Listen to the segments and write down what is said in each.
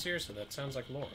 seriously, that sounds like Laura.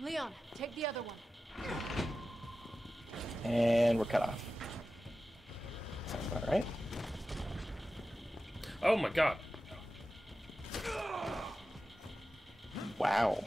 Leon, take the other one. And we're cut off. Sounds about right. Oh my god. Wow.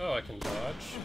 Oh, I can dodge.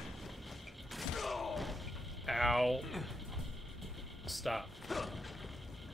Ow. Stop.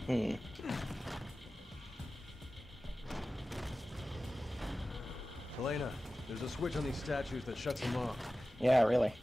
Hmm. Helena, there's a switch on these statues that shuts them off. Yeah, really.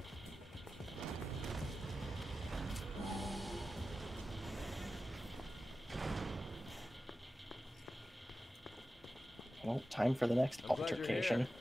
Well, time for the next I'm altercation.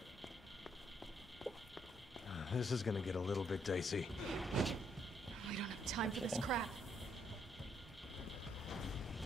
This is gonna get a little bit dicey. We don't have time for this crap.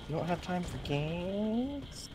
You don't have time for games?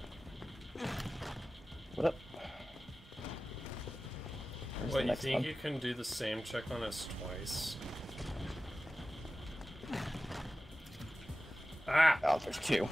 Where's What, the you think one? you can do the same check on us twice? Ah! Oh, there's two.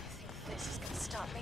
This is gonna stop me.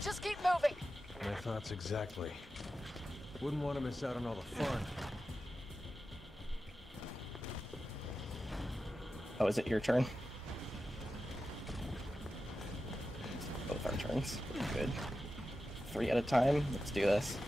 Just keep moving. My thoughts exactly. Wouldn't want to miss out on all the fun. Oh, is it your turn? Both our turns. Good. Three at a time. Let's do this.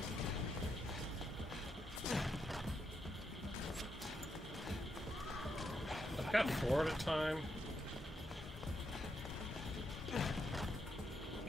Four at a time.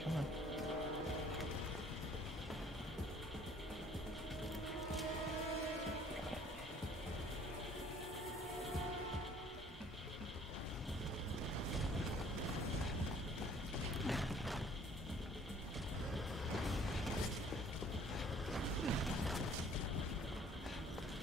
Come on.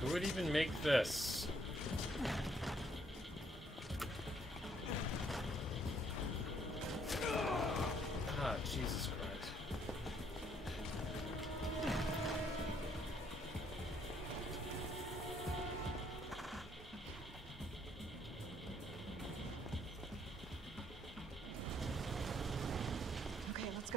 Who would even make this?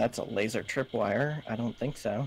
That's a laser tripwire. I don't think so.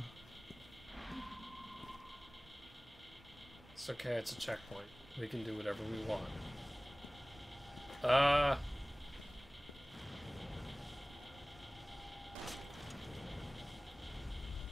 It's okay, it's a checkpoint. We can do whatever we want. Uh.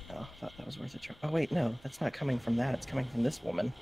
Oh, I thought that was worth a try. Oh, wait, no. That's not coming from that. It's coming from this woman.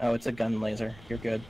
Oh, it's a gun laser. You're good.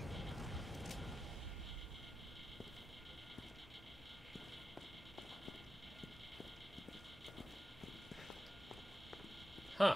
Huh.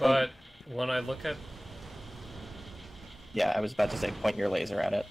But when I look at Yeah, I was about to say point your laser at it.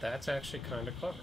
that's actually kind of clever.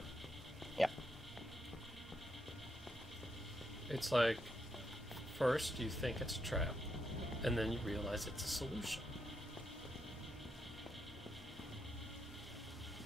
Yeah. It's like first you think it's a trap, and then you realize it's a solution.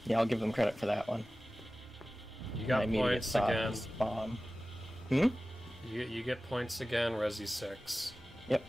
Yeah, I'll give them credit for that one. You got points again. Bomb. Hmm? You, you get points again, Resi 6. Yep.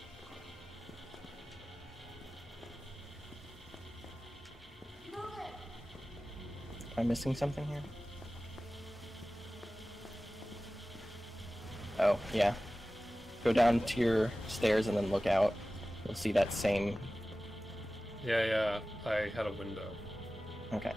Am I missing something here? Oh, yeah. Go down to your stairs and then look out. You'll see that same. Yeah, yeah, I had a window. Okay.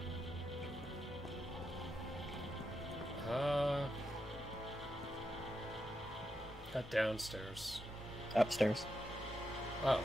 Uh. Got downstairs. Upstairs. Oh.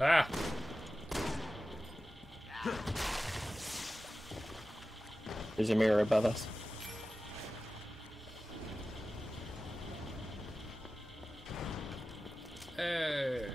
Ah! There's a mirror above us. Hey!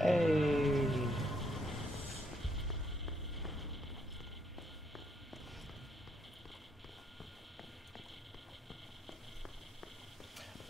Hey!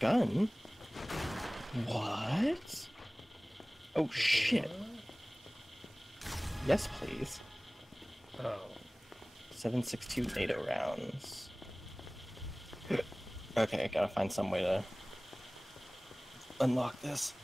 Gun? What? Oh shit. Yes, please. Oh. 762 NATO rounds. okay, I gotta find some way to unlock this.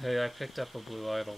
Hey, I picked up a blue idol.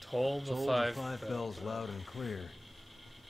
Toll the Toll five, the five bells. bells loud and clear,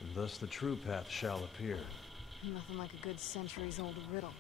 and thus the true path shall appear. Nothing like a good centuries old riddle.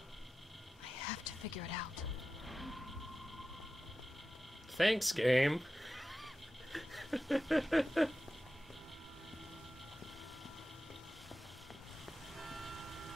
I have to figure it out. Thanks, game.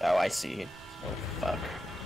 Oh, I see. Oh, fuck.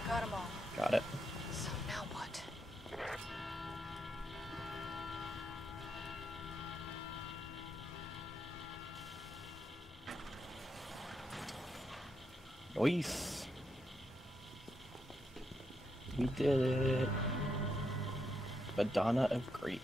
Got 'em all. Got it. Nice. We did it. Madonna of Grief.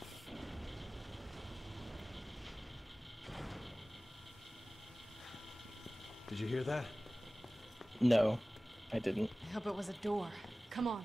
Did you hear that? No, I didn't. I hope it was a door. Come on.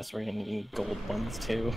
I guess we're gonna need gold ones too.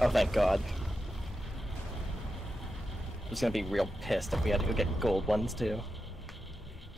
Oh, thank God. I was gonna be real pissed if we had to go get gold ones too.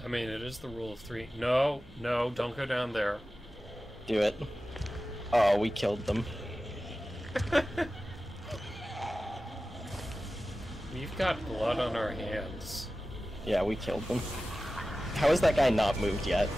I mean, it is the rule of three. No, no, don't go down there. Do it. Oh, we killed them. We've got blood on our hands. Yeah, we killed them. How is that guy not moved yet?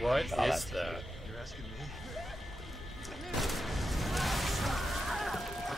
What is Oh, that's- that? You're asking me?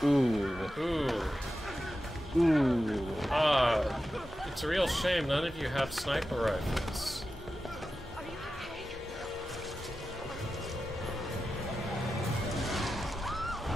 Ooh, Ooh, ooh. ah, it's a real shame none of you have sniper rifles. Are you okay?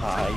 Hi.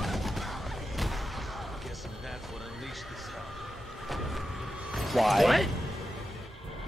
Guessing that's what unleashed this. Why? What?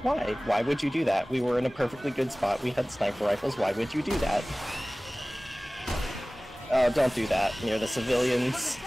Why? Why would you do that? We were in a perfectly good spot. We had sniper rifles. Why would you do that? Oh, don't do that near the civilians.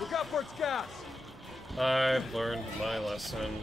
Look out for its gas! I've learned my lesson.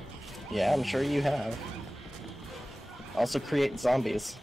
Yeah, I'm sure you have. Also create zombies.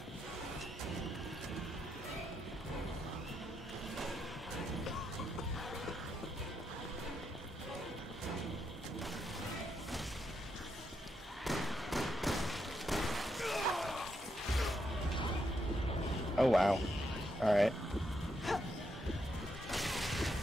Wow. Alright.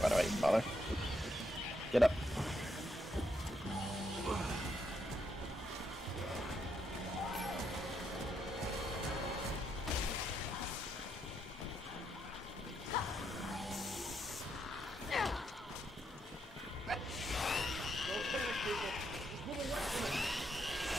Why do I even bother? Get up.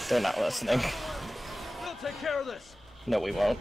They're not listening. We'll take care of this! No, we won't.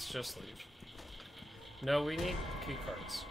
Let's just leave. No, we need key cards.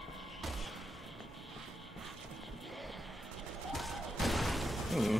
Hmm.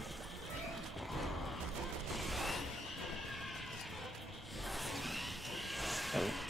Oh.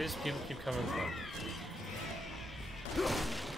These people keep coming from?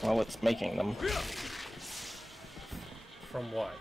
Well, it's making them From what?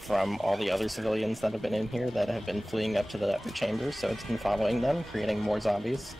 from all the other civilians that have been in here that have been fleeing up to the upper chambers, so it's been following them, creating more zombies.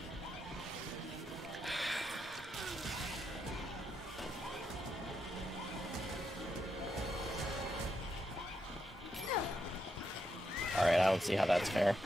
Alright, I don't see how that's fair.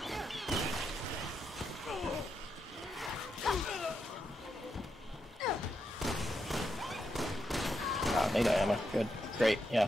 NATO ammo. Good. Great. Yeah.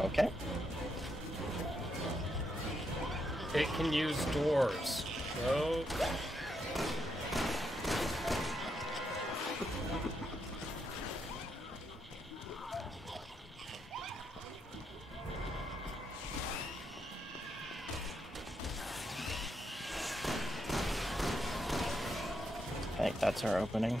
Think opening.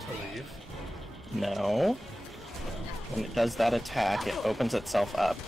To leave. No. When it does that attack, it opens itself up.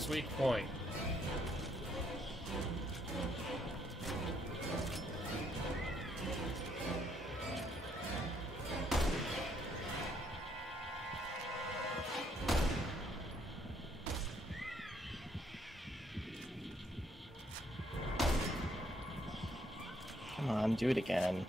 But where is weak point? Come on, do it again.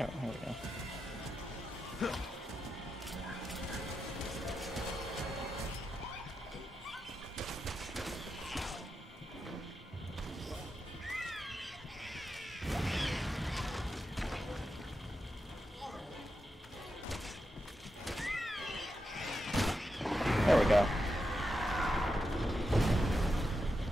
Oh, here we go.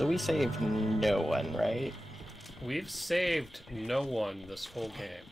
So we saved no one, right? We've saved no one this whole game.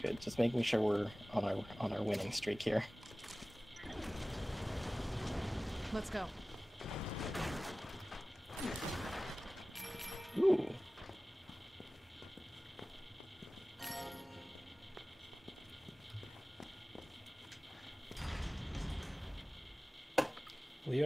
Good. Just making sure we're on our on our winning streak here. Let's go. Ooh.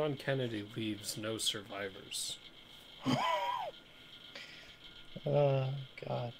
Leon Kennedy leaves no survivors. Oh God.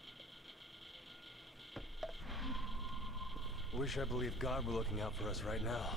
Wish I believed God were looking out for us right now.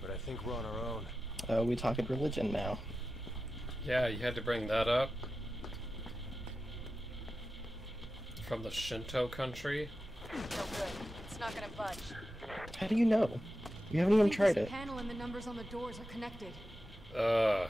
But I think we're on our own. Oh, we talking religion now. Yeah, you had to bring that up. From the Shinto country? No good. It's not gonna budge. How do you know? You haven't even tried it. panel and the numbers on the doors are connected. Uh.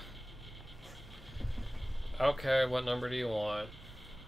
Okay, what number do you want?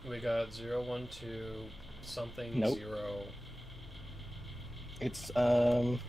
We got 012 something Nope. 0. It's um.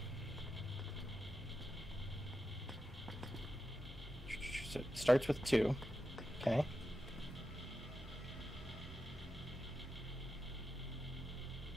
so it starts with two. Okay.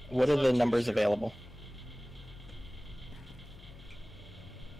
What are the numbers available?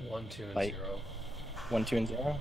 1, 2, and Like- 0. One, two, and zero.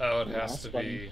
Oh, it has to one. be.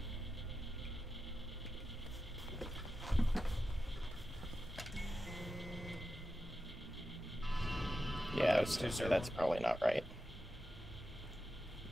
Yeah, that's I was gonna two say zero. that's probably not right.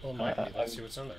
Well, it might Uh, be. Let's I'm- see what's in there.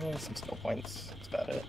Some skill points. That's about it.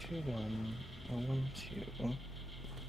Two one oh one two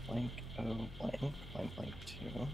blank oh blank blank blank two.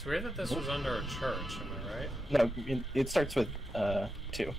It's weird that this was under a church. Am I right? No, it, it starts with uh two.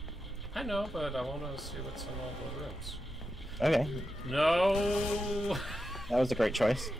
I know, but I want to see what's in all the rooms. Okay, No. that was a great choice.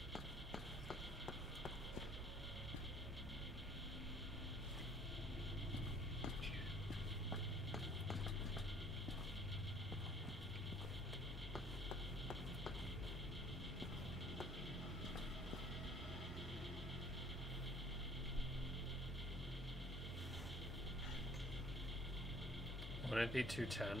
Wouldn't it be 210?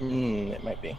Hmm, it might be.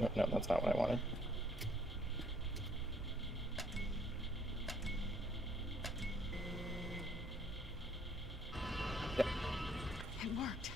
No, no, that's not what I wanted. It worked.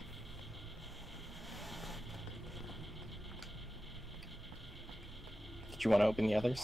Did you want to open the others?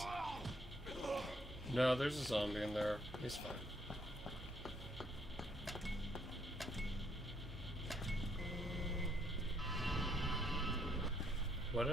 No, there's a zombie in there. He's fine.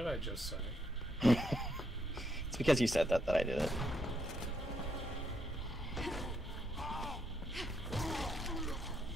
Did I just say? It's because you said that that I did it.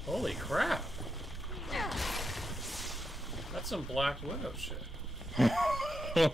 Holy crap! That's some Black Widow shit.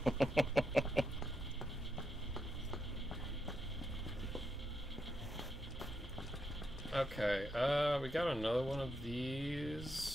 Okay, uh, we got another one of these.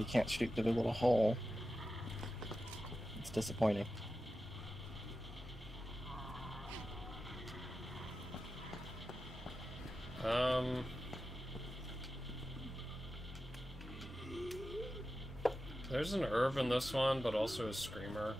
You can't shoot through the little hole. It's disappointing. Um. There's an herb in this one, but also a screamer.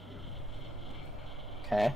Okay.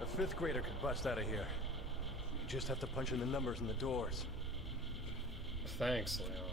A fifth grader could bust out of here. You just have to punch in the numbers in the doors. Thanks, Leon.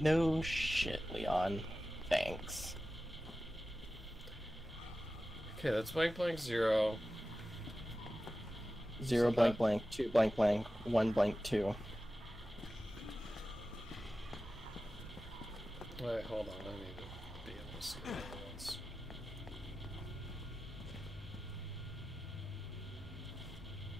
No shit, Leon. Thanks. Okay, that's blank blank zero. Zero So blank that- blank, two blank blank, one blank two. Wait, hold on. I need to be able to see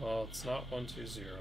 Well, it's not one two zero.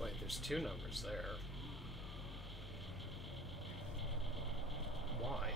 Wait, there's two numbers there. Why?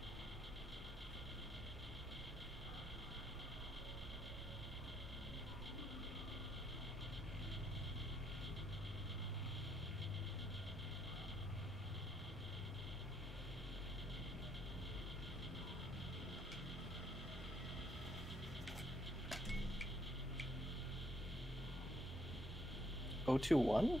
021?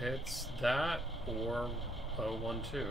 It's that or 012.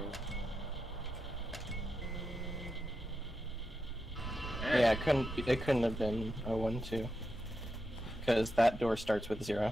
Eh, Yeah, it couldn't. It couldn't have been 012. Because that door starts with zero.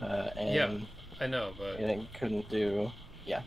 Uh, and Yeah, I know, but it couldn't do. Yeah.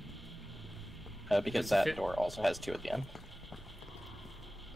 Uh, because that fit- door also has two at the end.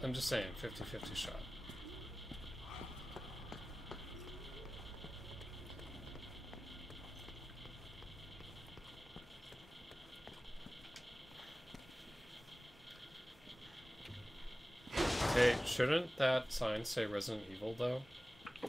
I'm just saying 50 50 shot. Hey, shouldn't that sign say Resident Evil though?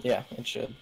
Yeah, it should.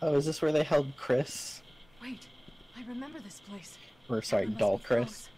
Oh, is this where they held Chris? Wait, I remember this place. Or sorry, Doll Chris?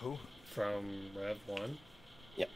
Who? From Rev 1? Yep.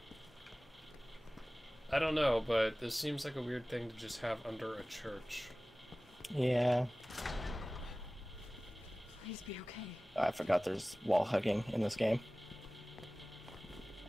I don't know, but this seems like a weird thing to just have under a church. Yeah. Please be okay. I forgot there's wall hugging in this game.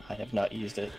I have not used it.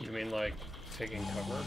You mean like taking cover?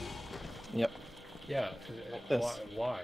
Yep. Yeah. Like. Why? Why?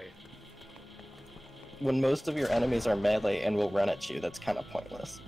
When most of your enemies are melee and will run at you, that's kind of pointless.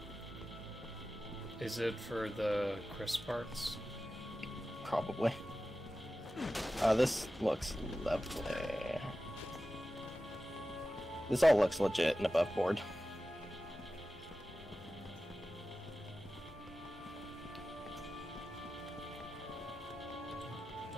Is it for the Chris parts? Probably. Uh, this looks lovely. This all looks legit and above board.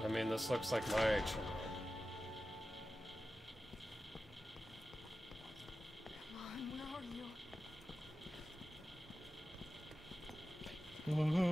I mean, this looks like my HMO. Come on, where are you?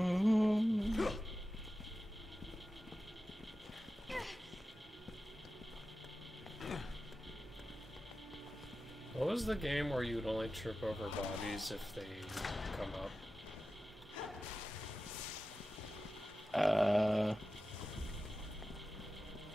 The game where you would only trip over bodies if they come up? Uh,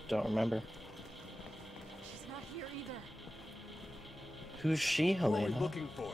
don't remember. She's not here either. Who's she, Who are we Helena? looking for?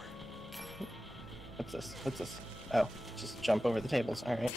What's this? What's this? Oh, just jump over the tables. All right.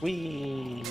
Wee.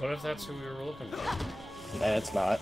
What if that's who we were looking for? Nah, it's not.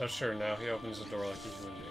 Oh, sure, now he opens the door like he's wounding.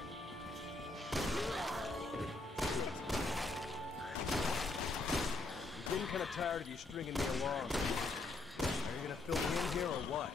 I'm getting kind of tired of you stringing me along. Are you gonna fill me in here or what?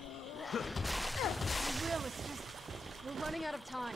I will, it's just... We're running out of time.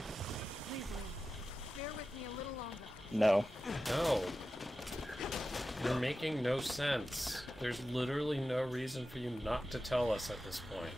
Please leave. Bear with me a little longer. No. No. You're making no sense. There's literally no reason for you not to tell us at this point.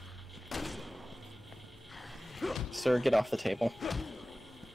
Sir, get off the table.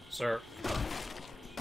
Sir. Sir,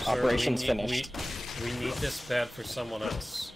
Operation's we need, finished. We, we need this bad for someone else.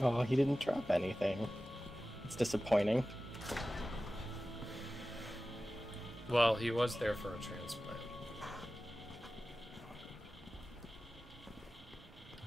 Oh, he didn't drop anything. It's disappointing. Well, he was there for a transplant.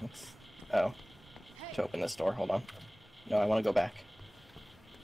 Let's... Oh, to open this door. Hold on. No, I want to go back.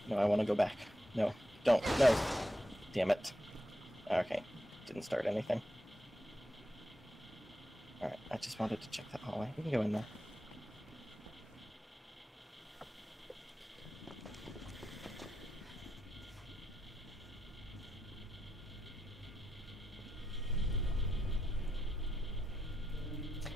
No, I want to go back. No, don't. No. Damn it. Okay, didn't start anything. Alright, I just wanted to check that hallway. We can go in there.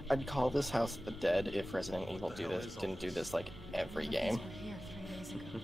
I'd call this house the dead if Resident Evil the do this didn't do this like every None of these game. here three days ago.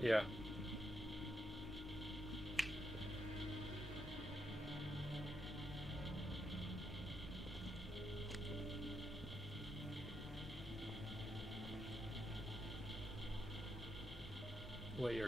Yeah.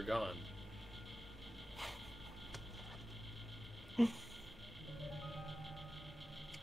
Gone.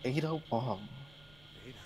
Ada Wong. Ada.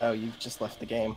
Oh, you've just left the game.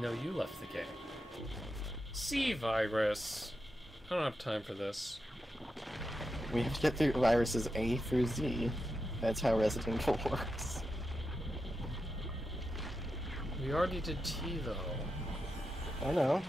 No, you left the game. C virus. I don't have time for this. We have to get through viruses A through Z. That's how Resident Evil works. We already did T though. I know.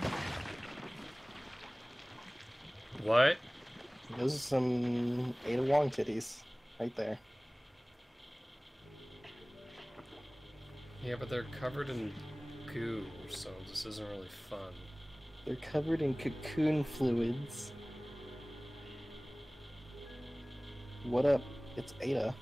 What? Those are some Ada Wong titties. Right there. Yeah, but they're covered in goo, so this isn't really fun. They're covered in cocoon fluids. What up? It's Ada.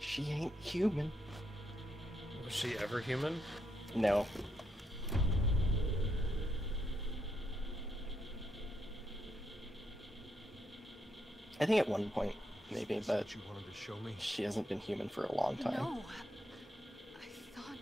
She ain't human. Was she ever human? No. I think at one point, maybe, but you wanted to show me? she hasn't been human for a long time. No. I thought.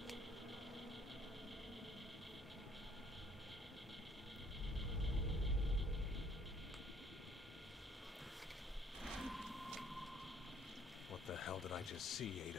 What the hell did I just see, Ada?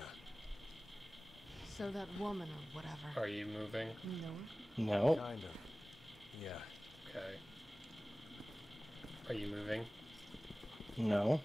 So that woman or whatever. Are you moving? No. No. Kind of. Yeah. Okay. Are you moving? No.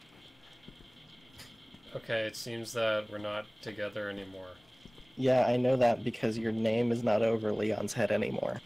Okay, it seems that we're not together anymore. Yeah, I know that because your name is not over Leon's head anymore.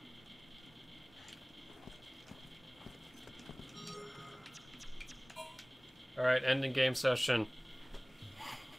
Alright, ending game session.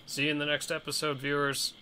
See you in the next episode, viewers.